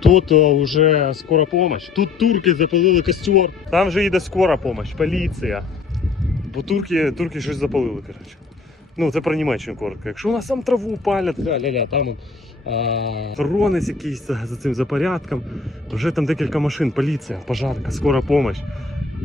Тут о, вже скора помощь. Тут турки запалили костер. Там вже їде скора помощь, поліція. Бо турки, турки щось запалили, коротше. Ну, це про Німеччину коротко. Якщо у нас там траву палять, ля-ля-ля, там он, а, охоронець якийсь за, за цим за порядком. Вже там декілька машин, поліція, пожарка, скора помощь.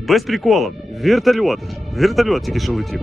Без приколу. Вертольот. Вертольот тільки що летів.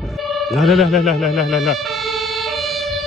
Ля-ля-ля-ля-ля-ля-ля-ля.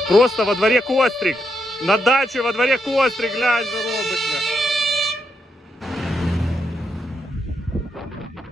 Просто во дворі кострик. На дачі во дворі кострик, глянь, що робиться.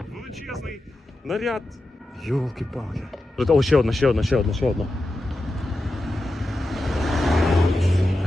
Величезний наряд. Йолки-палки. О, ще одна, ще одна, ще одна, ще одна.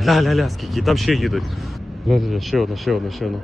Ля-ля-ля, скільки, там ще їдуть. Ля-ля-ля, ще одна, ще одна, ще одна.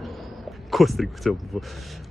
Кострик в цьому в,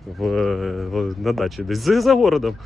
в, в, на дачі, десь за, за городом.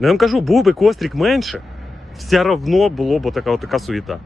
Ну, я вам кажу, був би кострик менше, все одно було б така, така суєта.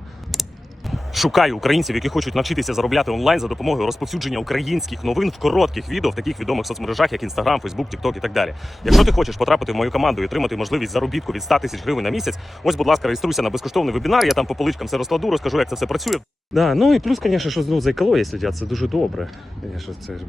Шукаю українців, які хочуть навчитися заробляти онлайн за допомогою розповсюдження українських новин в коротких відео в таких відомих соцмережах, як Instagram, Facebook, TikTok і так далі. Якщо ти хочеш потрапити в мою команду і отримати можливість заробітку від 100 тисяч гривень на місяць, ось, будь ласка, реєструйся на безкоштовний вебінар. Я там по поличкам все розкладу, розкажу, як це все працює. Да, ну і плюс, звісно, що ну, за екологією слідять, це дуже добре. Звісно, це ж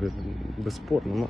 безспорно. Ну.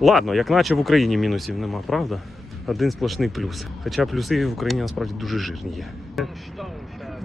Ладно, як наче в Україні мінусів нема, правда? Один сплошний плюс. Хоча плюси в Україні насправді дуже жирні є.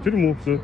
В тюрму, все.